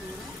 Yeah.